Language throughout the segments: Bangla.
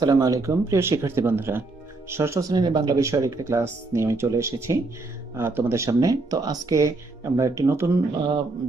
সালামু আলাইকুম, প্রিয় শিক্ষার্থী বন্ধুরা। ষষ্ঠ শ্রেণির বাংলা বিষয়ের একটি ক্লাস নিয়ে আমি চলে এসেছি তোমাদের সামনে। তো আজকে আমরা একটি নতুন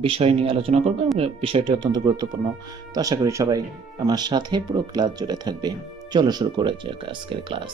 বিষয় নিয়ে আলোচনা করব বিষয়টি অত্যন্ত গুরুত্বপূর্ণ। তো আশা করি সবাই আমার সাথে পুরো ক্লাস জুড়ে থাকবে। চলো শুরু করে যাক আজকের ক্লাস।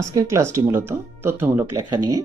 আজকের ক্লাসটি মূলত তথ্যমূলক লেখা নিয়ে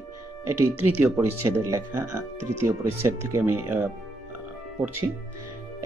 এটি তৃতীয় পরিচ্ছেদের লেখা তৃতীয় পরিচ্ছেদ থেকে আমি পড়ছি।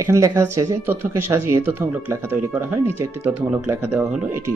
এখানে লেখা আছে যে তথ্যকে সাজিয়ে তথ্যমূলক লেখা তৈরি করা হয়। নিচে একটি তথ্যমূলক লেখা দেওয়া হলো। এটি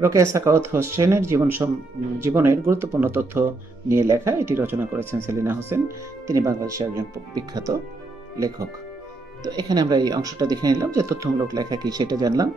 রোকেয়া সাকাওয়াত হোসেনের জীবন জীবনের গুরুত্বপূর্ণ তথ্য নিয়ে লেখা। এটি রচনা করেছেন সেলিনা হোসেন। তিনি বাংলাদেশের একজন বিখ্যাত লেখক। তো এখানে আমরা এই অংশটা দেখে নিলাম যে তথ্যমূলক লেখা কি সেটা জানলাম।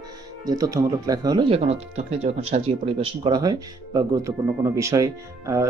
যে তথ্যমূলক লেখা হলো যে কোনো তথ্যকে যখন সাজিয়ে পরিবেশন করা হয় বা গুরুত্বপূর্ণ কোনো বিষয়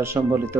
সম্বলিত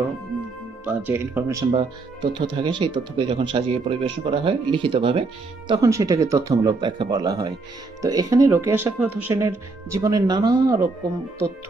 বা যে ইনফরমেশন বা তথ্য থাকে সেই তথ্যকে যখন সাজিয়ে পরিবেশন করা হয় লিখিতভাবে, তখন সেটাকে তথ্যমূলক লেখা বলা হয়। তো এখানে রোকেয়া সাখাওয়াত হোসেনের জীবনের নানা রকম তথ্য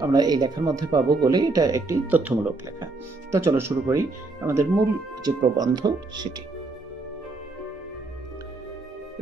আমরা এই লেখার মধ্যে পাবো বলে এটা একটি তথ্যমূলক লেখা। তো চলো শুরু করি। আমাদের মূল যে প্রবন্ধ সেটি।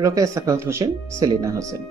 রোকেয়া সাখাওয়াত হোসেন সেলিনা হোসেন।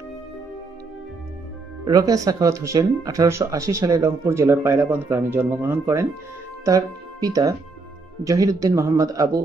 রোকেয়া সাখাওয়াত হোসেন আঠারোশো আশি সালে রংপুর জেলার পায়রাবন্দ গ্রামে জন্মগ্রহণ করেন। তার পিতা জহিরুদ্দিন মোহাম্মদ আবু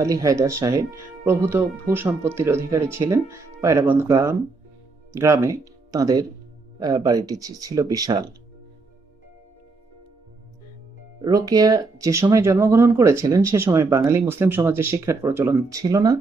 আলী হায়দার সাহেব প্রভূত ভূ সম্পত্তির অধিকারী ছিলেন। পায়রাবন্দ গ্রাম, গ্রামে তাদের বাড়িটি ছিল বিশাল। রোকেয়া যে সময় জন্মগ্রহণ করেছিলেন সে সময় বাঙালি মুসলিম সমাজে শিক্ষার প্রচলন ছিল না।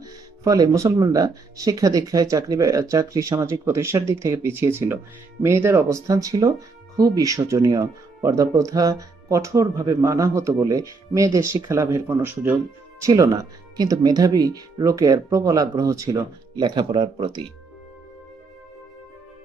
ফলে মুসলমানরা শিক্ষা দীক্ষায় চাকরি চাকরি সামাজিক প্রতিষ্ঠার দিক থেকে পিছিয়ে ছিল। মেয়েদের অবস্থান ছিল খুবই শোচনীয়। পর্দা প্রথা কঠোরভাবে মানা হতো বলে মেয়েদের শিক্ষা লাভের কোনো সুযোগ ছিল না। কিন্তু মেধাবী রোকেয়ার প্রবল আগ্রহ ছিল লেখাপড়ার প্রতি।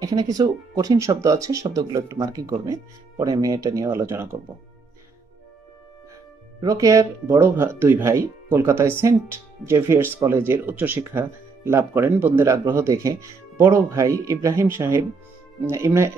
এখানে কিছু কঠিন শব্দ আছে, শব্দগুলো একটু মার্কিং করবে পরে আমি এটা নিয়ে আলোচনা করব। রোকেয়ার বড় দুই ভাই কলকাতায় সেন্ট জেভিয়ার্স কলেজের উচ্চশিক্ষা লাভ করেন। বোনদের আগ্রহ দেখে বড় ভাই ইব্রাহিম সাহেব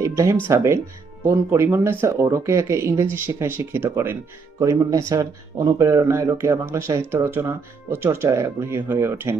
ইব্রাহিম সাবের বোন করিমুন্নেসা ও রোকেয়াকে ইংরেজি শিক্ষায় শিক্ষিত করেন। করিমুন্নেসার অনুপ্রেরণায় রোকেয়া বাংলা সাহিত্য রচনা ও চর্চায় আগ্রহী হয়ে ওঠেন।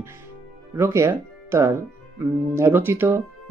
রোকেয়া তার রচিত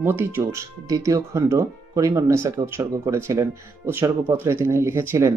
মতিচুর, দ্বিতীয় খণ্ড করিমুন্নেসাকে উৎসর্গ করেছিলেন। উৎসর্গপত্রে তিনি লিখেছিলেন,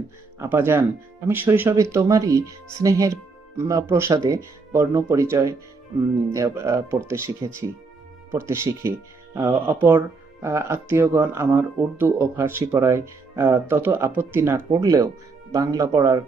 আপাজান, আমি শৈশবে তোমারই স্নেহের প্রসাদে বর্ণ পরিচয় পড়তে শিখেছি, পড়তে শিখি। অপর আত্মীয়গণ আমার উর্দু ও ফার্সি পড়ায় তত আপত্তি না করলেও বাংলা পড়ার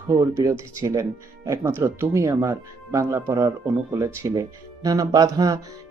ঘোর বিরোধী ছিলেন। একমাত্র তুমি আমার বাংলা পড়ার অনুকূলে ছিলে। নানা বাধা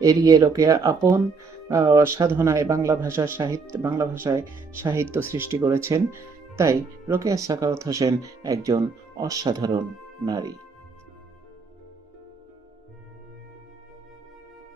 এড়িয়ে লোকেরা আপন সাধনায় বাংলা ভাষার সাহিত্য, বাংলা ভাষায় সাহিত্য সৃষ্টি করেছেন। তাই রোকেয়া সাকাওয়াত হোসেন একজন অসাধারণ নারী।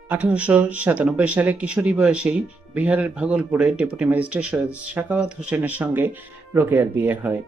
আঠারোশো সাতানব্বই সালে কিশোরী বয়সেই বিহারের ভাগলপুরে ডেপুটি ম্যাজিস্ট্রেট সৈয়দ সাকাওয়াত হোসেনের সঙ্গে রোকেয়ার বিয়ে হয়।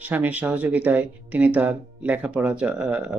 স্বামীর সহযোগিতায় তিনি তার লেখাপড়া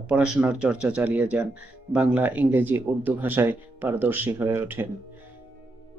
পড়াশোনার চর্চা চালিয়ে যান, বাংলা, ইংরেজি, উর্দু ভাষায় পারদর্শী হয়ে ওঠেন।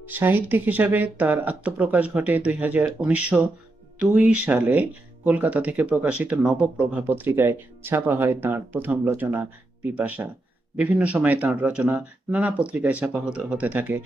সাহিত্যিক হিসাবে তার আত্মপ্রকাশ ঘটে দুই হাজার উনিশশো দুই সালে। কলকাতা থেকে প্রকাশিত নবপ্রভা পত্রিকায় ছাপা হয় তার প্রথম রচনা, পিপাসা। বিভিন্ন সময়ে তার রচনা নানা পত্রিকায় ছাপা হতে থাকে।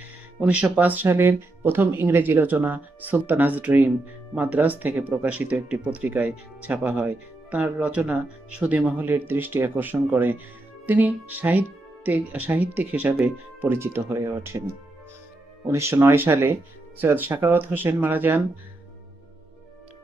উনিশশো পাঁচ সালের প্রথম ইংরেজি রচনা সুলতানাজ ড্রিম মাদ্রাজ থেকে প্রকাশিত একটি পত্রিকায় ছাপা হয়। তার রচনা সুধী মহলের দৃষ্টি আকর্ষণ করে। তিনি সাহিত্যিক সাহিত্যিক হিসাবে পরিচিত হয়ে ওঠেন। উনিশশো নয় সালে সৈয়দ সাকাওয়াত হোসেন মারা যান।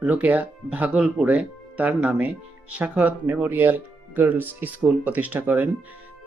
লোকেয়া ভাগলপুরে তার নামে সাখাওয়াত মেমোরিয়াল গার্লস স্কুল প্রতিষ্ঠা করেন।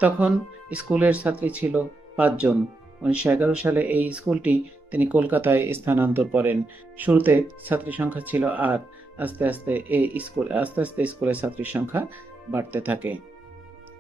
তখন স্কুলের ছাত্রী ছিল পাঁচজন। উনিশশো এগারো সালে এই স্কুলটি তিনি কলকাতায় স্থানান্তর করেন। শুরুতে ছাত্রী সংখ্যা ছিল আট। আস্তে আস্তে এই স্কুল, আস্তে আস্তে স্কুলের ছাত্রীর সংখ্যা বাড়তে থাকে।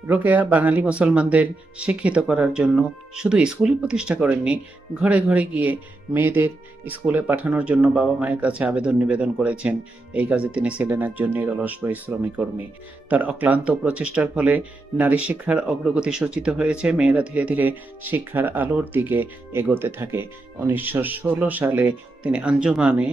রোকেয়া বাঙালি মুসলমানদের শিক্ষিত করার জন্য শুধু স্কুলই প্রতিষ্ঠা করেননি, ঘরে ঘরে গিয়ে মেয়েদের স্কুলে পাঠানোর জন্য বাবা মায়ের কাছে আবেদন নিবেদন করেছেন। এই কাজে তিনি ছিলেন একজন নিরলস পরিশ্রমী কর্মী। তার অক্লান্ত প্রচেষ্টার ফলে নারী শিক্ষার অগ্রগতি সূচিত হয়েছে। মেয়েরা ধীরে ধীরে শিক্ষার আলোর দিকে এগোতে থাকে। উনিশশো ষোলো সালে তিনি আঞ্জুমানে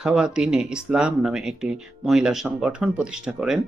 খাওয়াতিনে ইসলাম নামে একটি মহিলা সংগঠন প্রতিষ্ঠা করেন।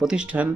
প্রতিষ্ঠান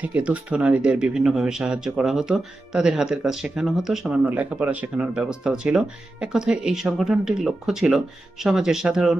থেকে দুস্থ নারীদের বিভিন্নভাবে সাহায্য করা হতো। তাদের হাতের কাজ শেখানো হতো, সামান্য লেখাপড়া শেখানোর ব্যবস্থাও ছিল। এক কথায় এই সংগঠনটির লক্ষ্য ছিল সমাজের সাধারণ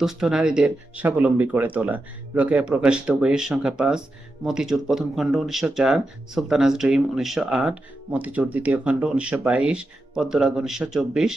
দুস্থ নারীদের স্বাবলম্বী করে তোলা। রোকেয়া প্রকাশিত বইয়ের সংখ্যা পাঁচ, মতিচুর প্রথম খণ্ড উনিশশো চার সুলতানাজ ড্রিম উনিশশো আট, মতিচুর দ্বিতীয় খণ্ড উনিশশো বাইশ, পদ্মরাগ উনিশশো চব্বিশ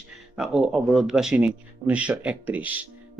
ও অবরোধবাসিনী উনিশশো একত্রিশ।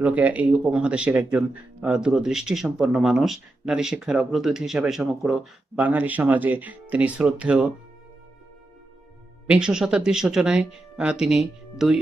রোকেয়া এই উপমহাদেশের একজন দূরদৃষ্টি সম্পন্ন মানুষ। নারী শিক্ষার অগ্রদূত হিসাবে সমগ্র বাঙালি সমাজে তিনি শ্রদ্ধেয় বিংশ শতাব্দীর সূচনায় তিনি দুই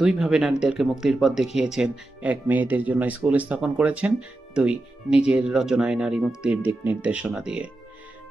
দুইভাবে নারীদেরকে মুক্তির পথ দেখিয়েছেন। এক মেয়েদের জন্য স্কুল স্থাপন করেছেন, দুই নিজের রচনায় নারী মুক্তির দিক নির্দেশনা দিয়ে।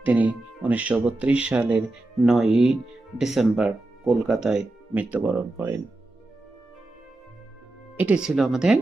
তিনি উনিশশো বত্রিশ সালের নয়ই ডিসেম্বর কলকাতায় মৃত্যুবরণ করেন। এটি ছিল আমাদের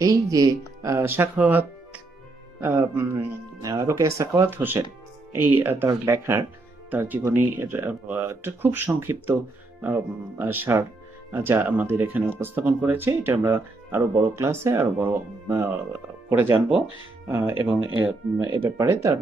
এই যে সাখাওয়াত রোকেয়া সাখাওয়াত হোসেন, এই তার লেখার তার জীবনী একটা খুব সংক্ষিপ্ত সার যা আমাদের এখানে উপস্থাপন করেছে। এটা আমরা আরও বড় ক্লাসে আরও বড় করে জানব এবং এ- ব্যাপারে তার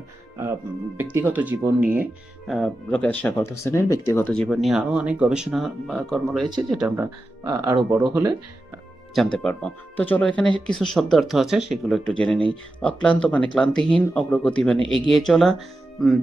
ব্যক্তিগত জীবন নিয়ে রোকেয়া সাখাওয়াত হোসেনের ব্যক্তিগত জীবন নিয়ে আরও অনেক গবেষণা কর্ম রয়েছে যেটা আমরা আহ, আরও বড় হলে জানতে পারব। তো চলো এখানে কিছু শব্দ অর্থ আছে সেগুলো একটু জেনে নেই। অক্লান্ত মানে ক্লান্তিহীন অগ্রগতি মানে এগিয়ে চলা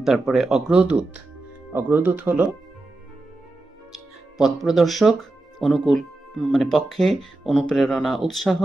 তারপরে অগ্রদূত। অগ্রদূত হলো পথ প্রদর্শক অনুকূল মানে পক্ষে অনুপ্রেরণা, উৎসাহ,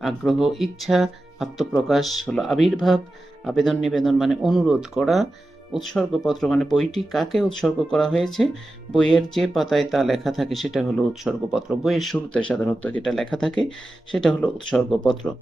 আগ্রহ, ইচ্ছা, আত্মপ্রকাশ হলো আবির্ভাব, আবেদন নিবেদন মানে অনুরোধ করা, উৎসর্গপত্র মানে বইটি কাকে উৎসর্গ করা হয়েছে, বইয়ের যে পাতায় তা লেখা থাকে সেটা হলো উৎসর্গপত্র, বইয়ের শুরুতে সাধারণত যেটা লেখা থাকে সেটা হলো উৎসর্গপত্র।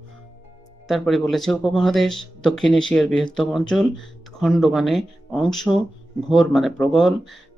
তারপরে বলেছে উপমহাদেশ, দক্ষিণ এশিয়ার বৃহত্তম অঞ্চল, খণ্ড মানে অংশ ঘোর মানে প্রবল,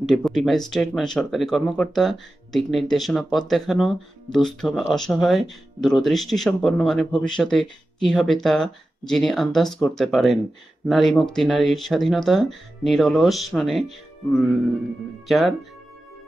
ডেপুটি ম্যাজিস্ট্রেট মানে সরকারি কর্মকর্তা, দিক নির্দেশনা পথ দেখানো, দুস্থ অসহায়, দূরদৃষ্টি সম্পন্ন মানে ভবিষ্যতে কি হবে তা যিনি আন্দাজ করতে পারেন। নারী মুক্তি, নারীর স্বাধীনতা, নিরলস মানে যার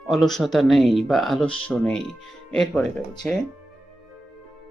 অলসতা নেই বা আলস্য নেই। এরপরে রয়েছে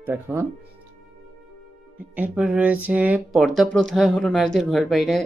দেখো এরপর রয়েছে পর্দা প্রথা হলো নারীদের ঘরের বাইরে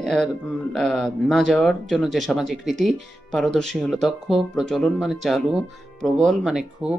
না যাওয়ার জন্য যে সামাজিক রীতি, পারদর্শী হলো দক্ষ, প্রচলন মানে চালু, প্রবল মানে খুব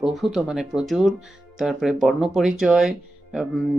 প্রভূত মানে প্রচুর, তারপরে বর্ণ পরিচয়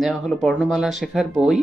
নেওয়া হলো বর্ণমালা, শেখার বই,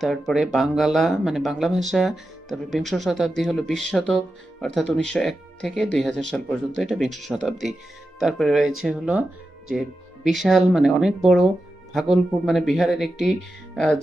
তারপরে বাঙ্গালা মানে বাংলা ভাষা, তারপরে বিংশ শতাব্দী হলো বিশ শতক, অর্থাৎ উনিশশো এক থেকে দুই হাজার সাল পর্যন্ত এটা বিংশ শতাব্দী। তারপরে রয়েছে হলো যে বিশাল মানে অনেক বড় ভাগলপুর মানে বিহারের একটি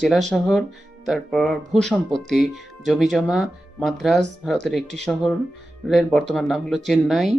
জেলা শহর। তারপর ভূসম্পত্তি জমিজমা মাদ্রাজ ভারতের একটি শহরের বর্তমান নাম হলো চেন্নাই।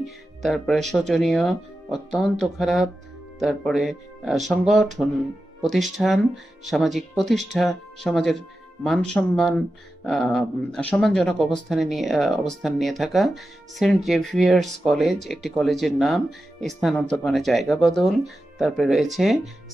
তারপরে শোচনীয়, অত্যন্ত খারাপ। তারপরে সংগঠন, প্রতিষ্ঠান, সামাজিক প্রতিষ্ঠা, সমাজের মান সম্মান সম্মানজনক অবস্থানে নিয়ে অবস্থান নিয়ে থাকা। সেন্ট জেভিয়ার্স কলেজ, একটি কলেজের নাম, স্থানান্তর মানে জায়গা বদল। তারপরে রয়েছে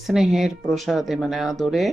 স্নেহের প্রসাদে মানে আদরে,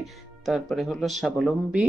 তারপরে হলো স্বাবলম্বী,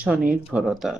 স্বনির্ভরতা।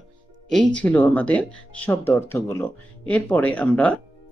এই ছিল আমাদের শব্দ অর্থগুলো। এরপরে আমরা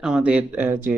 আমাদের যে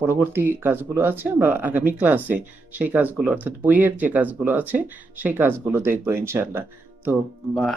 পরবর্তী কাজগুলো আছে, আমরা আগামী ক্লাসে সেই কাজগুলো, অর্থাৎ বইয়ের যে কাজগুলো আছে, সেই কাজগুলো দেখব ইনশাল্লাহ তো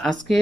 আজকে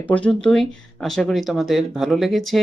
এ পর্যন্তই। আশা করি তোমাদের ভালো লেগেছে।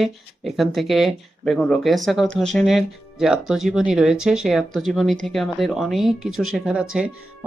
এখান থেকে বেগম রোকেয়া সাকাউত হোসেনের যে আত্মজীবনী রয়েছে, সেই আত্মজীবনী থেকে আমাদের অনেক কিছু শেখার আছে,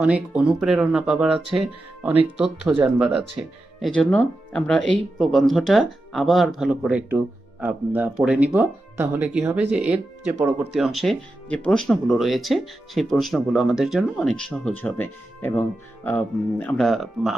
অনেক অনুপ্রেরণা পাবার আছে, অনেক তথ্য জানবার আছে। এই জন্য আমরা এই প্রবন্ধটা আবার ভালো করে একটু পড়ে নিব। তাহলে কি হবে যে এর যে পরবর্তী অংশে যে প্রশ্নগুলো রয়েছে, সেই প্রশ্নগুলো আমাদের জন্য অনেক সহজ হবে এবং আমরা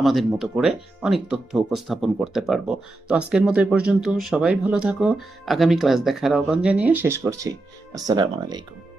আমাদের মতো করে অনেক তথ্য উপস্থাপন করতে পারব। তো আজকের মতো এ পর্যন্ত সবাই ভালো থাকো। আগামী ক্লাস দেখার আহ্বান জানিয়ে শেষ করছি। আসসালামু আলাইকুম।